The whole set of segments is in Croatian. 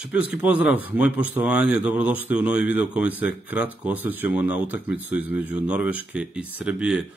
Šampionski pozdrav, moje poštovanje, dobrodošli u novi video u kome se kratko osvrćemo na utakmicu između Norveške i Srbije.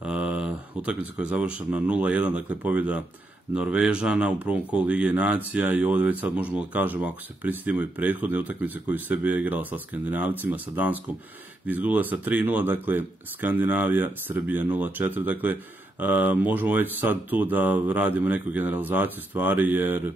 Uh, utakmica koja je završena 0-1, dakle pobjeda Norvežana u prvom kolu Lige nacija i ovdje već sad možemo da kažemo ako se prisjetimo i prethodne utakmice koju je igrala sa Skandinavcima, sa Danskom, gdje izgubila sa 3-0, dakle Skandinavija, Srbija 0-4, dakle uh, možemo već sad tu da radimo neku generalizaciju stvari jer E,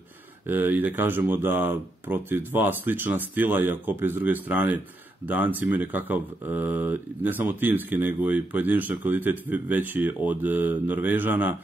i da kažemo da protiv dva slična stila, iako opet s druge strane Danci imaju nekakav, e, ne samo timski, nego i pojedinačni kvalitet veći od e, Norvežana,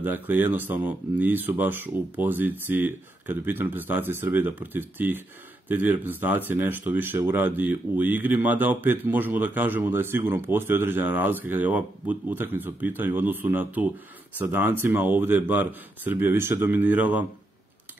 dakle jednostavno nisu baš u poziciji, kad je pitanje reprezentacije Srbije, da protiv tih te dvije reprezentacije nešto više uradi u igri, mada opet možemo da kažemo da je sigurno postoji određena razlika kada je ova utakmica u pitanju u odnosu na tu sa Dancima, ovde bar Srbija više dominirala,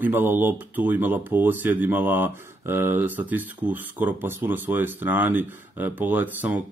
imala loptu, imala posjed, imala e, statistiku skoro pa svu na svojoj strani. E, pogledajte samo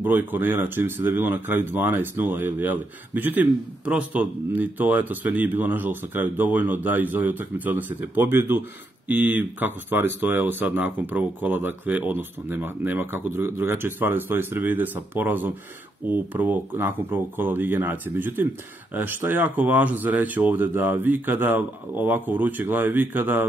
broj kornera, čini se da je bilo na kraju 12-0 ili jeli. Međutim, prosto ni to eto sve nije bilo nažalost na kraju dovoljno da iz ove utakmice odnesete pobjedu i kako stvari stoje evo sad nakon prvog kola, dakle, odnosno nema, nema kako drugačije stvari da stoje Srbija ide sa porazom u prvo, nakon prvog kola Lige nacije. Međutim, e, što je jako važno za reći ovde, da vi kada ovako vruće glave, vi kada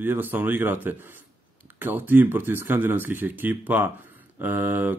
jednostavno igrate kao tim protiv skandinavskih ekipa,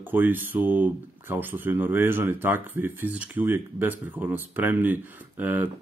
koji su kao što su i Norvežani, takvi, fizički uvijek besprekorno spremni, e,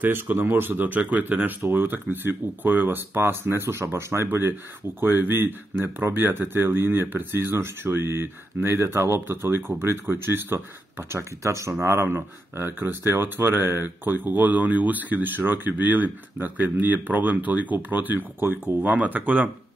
teško da možete da očekujete nešto u ovoj utakmici u kojoj vas pas ne sluša baš najbolje, u kojoj vi ne probijate te linije preciznošću i ne ide ta lopta toliko britko i čisto, pa čak i tačno naravno, e, kroz te otvore, koliko god oni uski ili široki bili, dakle nije problem toliko u protivniku koliko u vama, tako da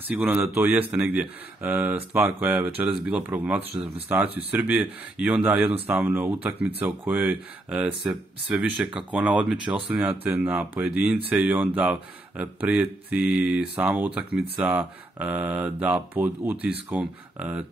Sigurno da to jeste negdje e, stvar koja je večeras bila problematična za reprezentaciju Srbije i onda jednostavno utakmica u kojoj e, se sve više kako ona odmiče oslanjate na pojedince i onda e, prijeti sama utakmica da pod utiskom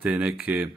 te neke,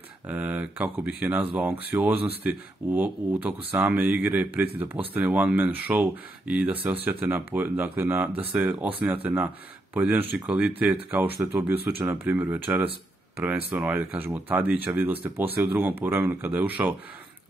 kako bih je nazvao, anksioznosti u, u toku same igre prijeti da postane one man show i da se osjećate na, dakle, na, da se oslanjate na pojedinačni kvalitet, kao što je to bio slučaj, na primjer, večeras, prvenstveno, ajde kažemo, Tadića, videli ste posle u drugom povremenu kada je ušao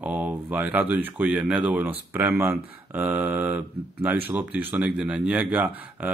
ovaj, Radović koji je nedovoljno spreman, e, najviše lopti išlo negde na njega. E,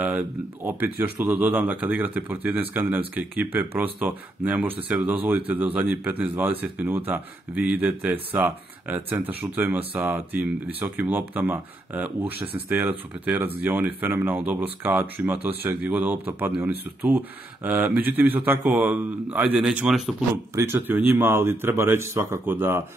opet još tu da dodam da kada igrate protiv jedne skandinavske ekipe, prosto ne možete sebe dozvoliti da u zadnjih 15-20 minuta vi idete sa e, centar šutovima, sa tim visokim loptama e, u 16-terac, u peterac, gdje oni fenomenalno dobro skaču, imate osjećaj gdje god lopta padne, oni su tu. E, međutim, isto tako, ajde, nećemo nešto puno pričati o njima, ali treba reći svakako da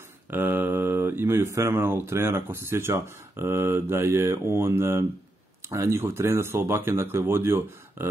imaju fenomenalnog trenera, ko se sjeća e, da je on e, njihov trener Solbakken dakle vodio e,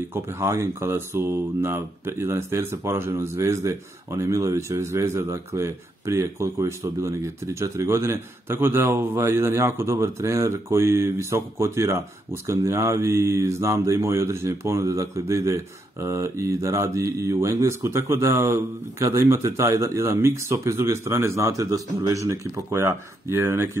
i Kopenhagen kada su na 11 terce poraženo zvezde, one Milovićeve zvezde, dakle prije koliko već to bilo negdje 3-4 godine. Tako da ovaj jedan jako dobar trener koji visoko kotira u Skandinaviji, znam da ima i određene ponude, dakle da ide uh, i da radi i u Englesku. Tako da kada imate taj jedan, jedan miks, opet s druge strane znate da su Norvežan ekipa koja je na neki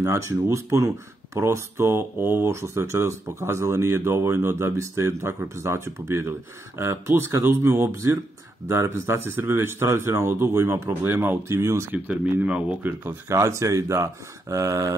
način u usponu, prosto ovo što ste večeras pokazali nije dovoljno da biste jednu takvu reprezentaciju pobjedili. E, plus kada uzmemo u obzir da reprezentacija Srbije već tradicionalno dugo ima problema u tim junskim terminima u okviru kvalifikacija i da e,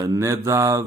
ne da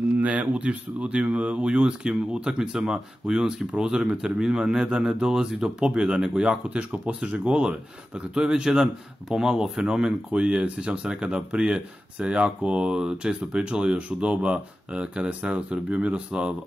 ne u tim, u tim u junskim utakmicama, u junskim prozorima terminima ne da ne dolazi do pobjeda, nego jako teško postiže golove. Dakle, to je već jedan pomalo fenomen koji je, sjećam se nekada prije, se jako često pričalo još u doba e, kada je selektor bio Miroslav,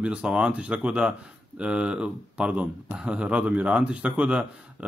Miroslav Antić, tako da E, pardon, Radomir Antić, tako da e,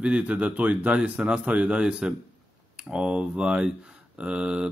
vidite da to i dalje se nastavlja i dalje se ovaj,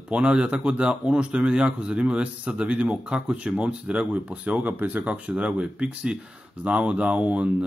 ponavlja, tako da ono što je meni jako zanimljivo jeste sad da vidimo kako će momci da reaguju posle ovoga, pa i sve kako će da reaguje Pixi, Znamo da on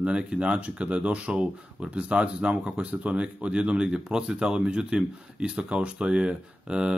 na neki način kada je došao u reprezentaciju, znamo kako je se to odjednom negdje procvjetalo, međutim isto kao što je,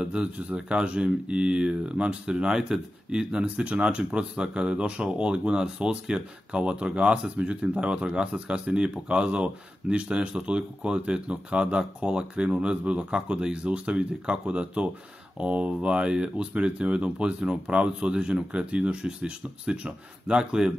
da ću se da kažem, i Manchester United i na nesličan način procvjetala kada je došao Ole Gunnar Solskjaer kao vatrogasac, međutim taj vatrogasac kasnije nije pokazao ništa nešto toliko kvalitetno kada kola krenu nezbrdo, kako da ih zaustavite, kako da to ovaj, usmjeriti u jednom pozitivnom pravcu, određenom kreativnošću i slično. slično. Dakle, e,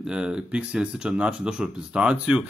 Pixi je sličan način došao u reprezentaciju, e,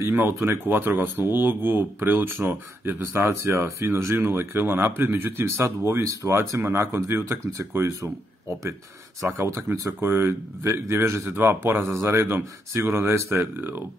imao tu neku vatrogasnu ulogu, prilično je reprezentacija fino živnula i krenula naprijed, međutim sad u ovim situacijama, nakon dvije utakmice koji su opet svaka utakmica kojoj, gdje vežete dva poraza za redom, sigurno da, jeste,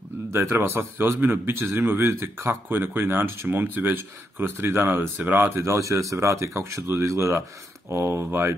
da je treba shvatiti ozbiljno, bit će zanimljivo vidjeti kako i na koji način će momci već kroz tri dana da se vrati, da li će da se vrati, kako će to da izgleda ovaj,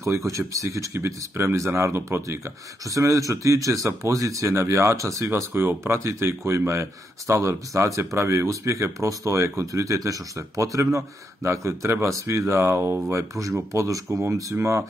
koliko će psihički biti spremni za narodnog protivnika. Što se mene tiče sa pozicije navijača, svi vas koji ovo pratite i kojima je stavila reprezentacija pravi uspjehe, prosto je kontinuitet nešto što je potrebno. Dakle, treba svi da ovaj, pružimo podršku momcima,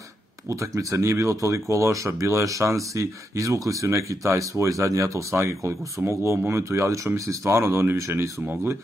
utakmica nije bilo toliko loša, bilo je šansi, izvukli su neki taj svoj zadnji atol snage koliko su mogli u ovom momentu, ja lično mislim stvarno da oni više nisu mogli.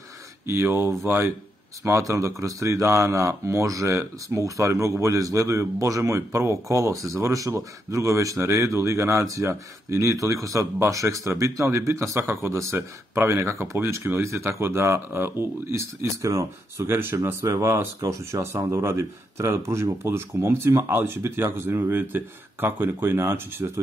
I ovaj, smatram da kroz tri dana može, mogu stvari mnogo bolje izgledaju. Bože moj, prvo kolo se završilo, drugo je već na redu, Liga nacija i nije toliko sad baš ekstra bitno, ali je bitno svakako da se pravi nekakav pobjedički mentalitet, tako da uh, iskreno sugerišem na sve vas, kao što ću ja sam da uradim, treba da pružimo podršku momcima, ali će biti jako zanimljivo vidjeti kako i na koji način će to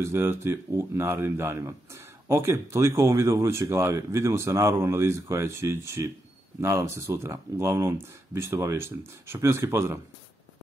izgledati u narednim danima. Ok, toliko u ovom videu vruće glavi. Vidimo se naravno analizi koja će ići Nadam se sutra. Uglavnom, bit ćete obavješteni. Šampionski pozdrav!